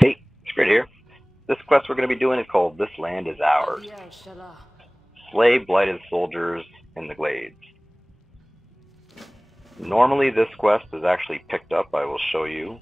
Hey, Scrid here. This quest we're going to be doing is called This Land is Ours. Slay blighted soldiers in the glades. Normally this quest is actually picked up, I will show you.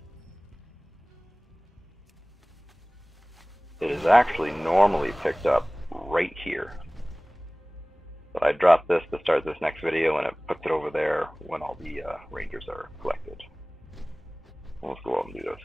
It is actually normally picked up right here. But I dropped this to start this next video and it puts it over there when all the uh, rangers are collected. Let's go out and do this.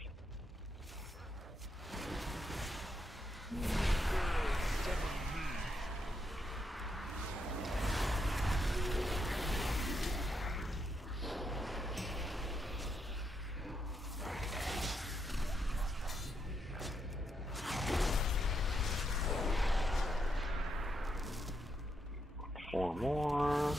Four more.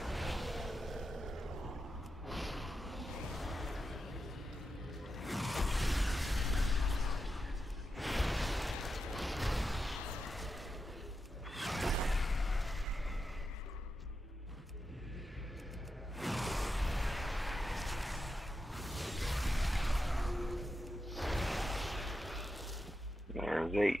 There's eight.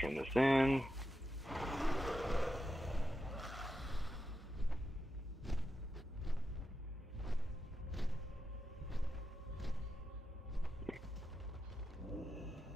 Turn this in.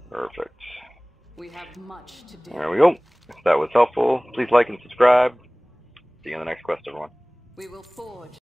Perfect. We have much to do. There we go. If that was helpful, please like and subscribe. See you in the next quest, everyone. We will forge